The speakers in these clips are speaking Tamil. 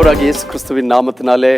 ஆண்டவராக இயேசு கிறிஸ்துவின் நாமத்தினாலே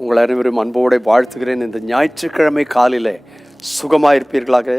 உங்கள் அனைவரும் அன்போடு வாழ்த்துகிறேன். இந்த ஞாயிற்றுக்கிழமை காலையில் சுகமாக இருப்பீர்களாக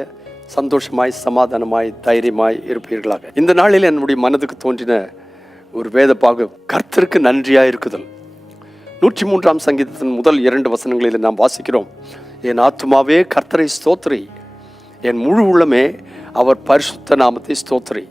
சந்தோஷமாய் சமாதானமாய் தைரியமாய் இருப்பீர்களாக. இந்த நாளில் என்னுடைய மனதுக்கு தோன்றின ஒரு வேத பாகம் கர்த்தருக்கு நன்றியாக இருக்குதல். நூற்றி மூன்றாம் சங்கீதத்தின் முதல் இரண்டு வசனங்களில் நாம் வாசிக்கிறோம் என் ஆத்துமாவே கர்த்தரை ஸ்தோத்திரி. என் முழு உள்ளமே அவர் பரிசுத்த நாமத்தை ஸ்தோத்திரி.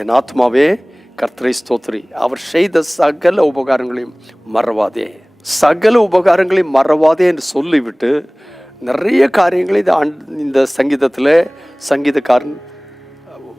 என் ஆத்மாவே கர்த்தரை ஸ்தோத்ரி அவர் செய்த சகல உபகாரங்களையும் மறவாதே. சகல உபகாரங்களையும் மறவாதே என்று சொல்லிவிட்டு நிறைய காரியங்களை இந்த இந்த சங்கீதத்தில் சங்கீதக்காரன்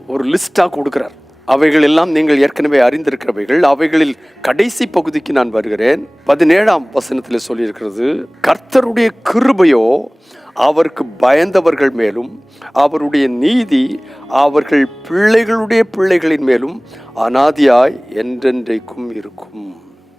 ஒரு லிஸ்ட்டாக கொடுக்குறார். அவைகள் எல்லாம் நீங்கள் ஏற்கனவே அறிந்திருக்கிறவைகள். அவைகளில் கடைசி பகுதிக்கு நான் வருகிறேன். பதினேழாம் வசனத்தில் சொல்லியிருக்கிறது கர்த்தருடைய கிருபையோ அவருக்கு பயந்தவர்கள் மேலும் அவருடைய நீதி அவர்கள் பிள்ளைகளுடைய பிள்ளைகளின் மேலும் அனாதியாய் என்றென்றைக்கும் இருக்கும்.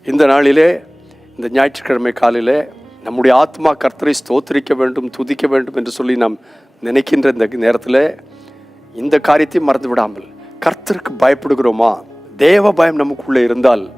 இந்த நாளிலே இந்த ஞாயிற்றுக்கிழமை காலிலே நம்முடைய ஆத்மா கர்த்தரை ஸ்தோத்திரிக்க வேண்டும் துதிக்க வேண்டும் என்று சொல்லி நாம் நினைக்கின்ற இந்த நேரத்தில் இந்த காரியத்தை மறந்து விடாமல் கர்த்தருக்கு பயப்படுகிறோமா? தேவ பயம் நமக்குள்ளே இருந்தால்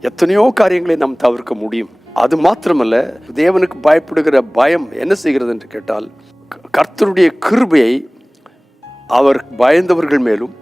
எத்தனையோ காரியங்களை நாம் தவிர்க்க முடியும். அது மாத்திரமல்ல தேவனுக்கு பயப்படுகிற பயம் என்ன செய்கிறது என்று கேட்டால் கர்த்தருடைய கிருபையை அவர் பயந்தவர்கள் மேலும்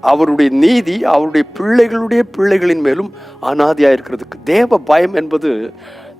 அவருடைய நீதி அவருடைய பிள்ளைகளுடைய பிள்ளைகளின் மேலும் அனாதியாக இருக்கிறதுக்கு. தேவ பயம் என்பது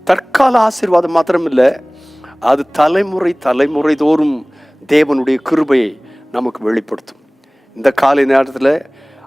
தற்கால ஆசீர்வாதம் மாத்திரமில்லை அது தலைமுறை தலைமுறை தோறும் தேவனுடைய கிருபையை நமக்கு வெளிப்படுத்தும். இந்த காலை நேரத்தில்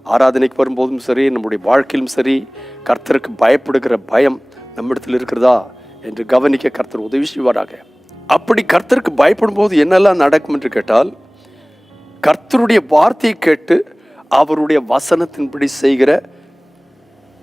ஆராதனைக்கு வரும்போதும் சரி நம்முடைய வாழ்க்கையிலும் சரி கர்த்தருக்கு பயப்படுகிற பயம் நம்மிடத்தில் இருக்கிறதா என்று கவனிக்க கர்த்தர் உதவி செய்வாராக. அப்படி கர்த்தருக்கு பயப்படும் போது என்னெல்லாம் நடக்கும் என்று கேட்டால் கர்த்தருடைய வார்த்தையை கேட்டு அவருடைய வசனத்தின்படி செய்கிற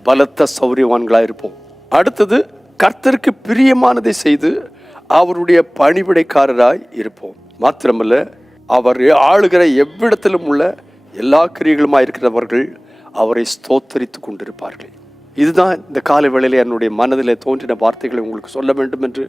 பலத்த சௌரியவான்களாக இருப்போம். அடுத்தது கர்த்தருக்கு பிரியமானதை செய்து அவருடைய பணிவிடைக்காரராய் இருப்போம். மாத்திரமல்ல அவர் ஆளுகிற எவ்விடத்திலும் உள்ள எல்லா கிரியைகளுமாய் இருக்கிறவர்கள் அவரை ஸ்தோத்தரித்து கொண்டிருப்பார்கள். இதுதான் இந்த காலை வேளையில் என்னுடைய மனதில் தோன்றின வார்த்தைகளை உங்களுக்கு சொல்ல வேண்டும் என்று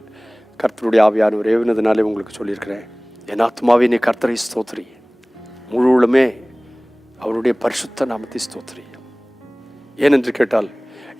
கர்த்தருடைய ஆவியானவர் ஏவினதுனாலே உங்களுக்கு சொல்லியிருக்கிறேன். என் ஆத்மாவே நீ கர்த்தரை ஸ்தோத்திரி. முழுவதுமே அவருடைய பரிசுத்த நாமத்தை ஸ்தோத்திரி. ஏனென்று கேட்டால்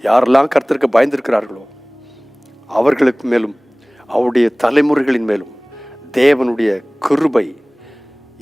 யாரெல்லாம் கர்த்தருக்கு பயந்திருக்கிறார்களோ அவர்களுக்கு மேலும் அவருடைய தலைமுறைகளின் மேலும் தேவனுடைய கிருபை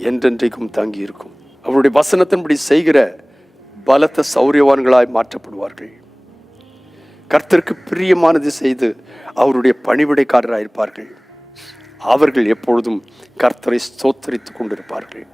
என்றென்றைக்கும் தங்கி இருக்கும் அவருடைய வசனத்தின்படி செய்கிற பலத்த சௌரியவான்களாய் மாற்றப்படுவார்கள். கர்த்தருக்கு பிரியமானது செய்து அவருடைய பணிவிடைக்காரராக இருப்பார்கள் அவர்கள் எப்பொழுதும் கர்த்தரை ஸ்தோத்தரித்து கொண்டிருப்பார்கள்.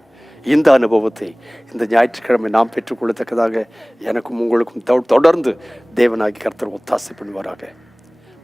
இந்த அனுபவத்தை இந்த ஞாயிற்றுக்கிழமை நாம் பெற்றுக்கொள்ளத்தக்கதாக எனக்கும் உங்களுக்கும் தொடர்ந்து தேவனாகி கர்த்தர் ஒத்தாசை பண்ணுவாராக.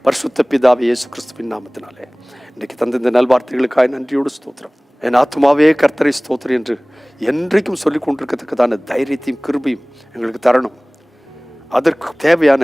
பரிசுத்த பிதாவை இயேசு கிறிஸ்துவின் நாமத்தினாலே. இன்றைக்கு தந்த இந்த நல்வார்த்தைகளுக்காக நன்றியோடு ஸ்தோத்திரம். என் ஆத்மாவே கர்த்தரை ஸ்தோத்திரி என்று என்றைக்கும் சொல்லிக் கொண்டிருக்கத்தக்கதான தைரியத்தையும் கிருபையும் எங்களுக்கு தரணும். அதற்கு தேவையான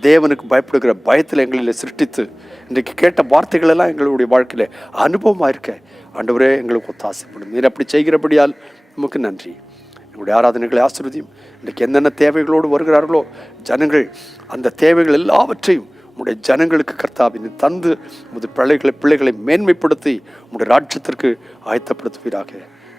தேவனுக்கு பயப்படுகிற பயத்தில் எங்களில் சிருஷ்டித்து இன்றைக்கு கேட்ட வார்த்தைகள் எல்லாம் எங்களுடைய வாழ்க்கையில் அனுபவமாக இருக்க ஆண்டவரே எங்களுக்கு ஒத்தாசைப்படும் நீர் அப்படி செய்கிறபடியால் நமக்கு நன்றி. எங்களுடைய ஆராதனைகளை ஆசிர்வதியும். இன்றைக்கு என்னென்ன தேவைகளோடு வருகிறார்களோ ஜனங்கள் அந்த தேவைகள் எல்லாவற்றையும் உங்களுடைய ஜனங்களுக்கு கர்த்தாவின் தந்து உமது பிள்ளைகளை பிள்ளைகளை மேன்மைப்படுத்தி உங்களுடைய ராஜ்யத்திற்கு ஆயத்தப்படுத்துவீராக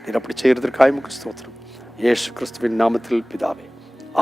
நீர் அப்படி செய்கிறதற்காக உமக்கு ஸ்தோத்திரம் இயேசு கிறிஸ்துவின் நாமத்தில் பிதாவே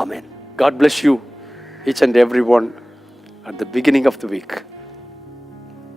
ஆமென் God bless you, each and everyone, at the beginning of the week.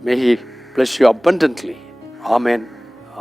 May He bless you abundantly. Amen.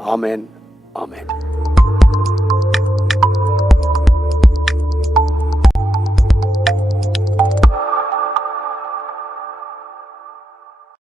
Amen. Amen.